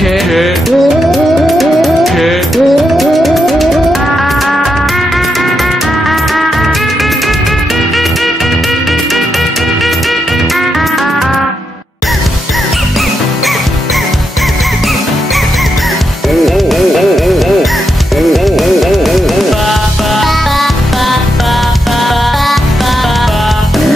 Yeah.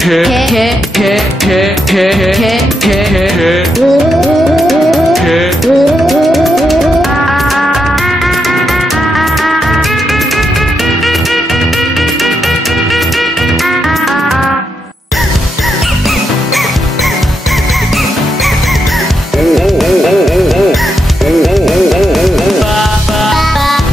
K K K K K K K K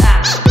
Ah.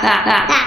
喝啊喝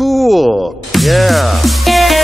cool. Yeah.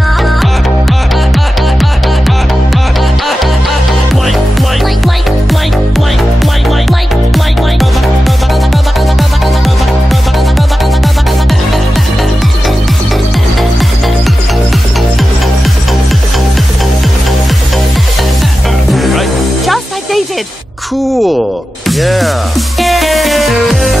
it. Cool. Yeah.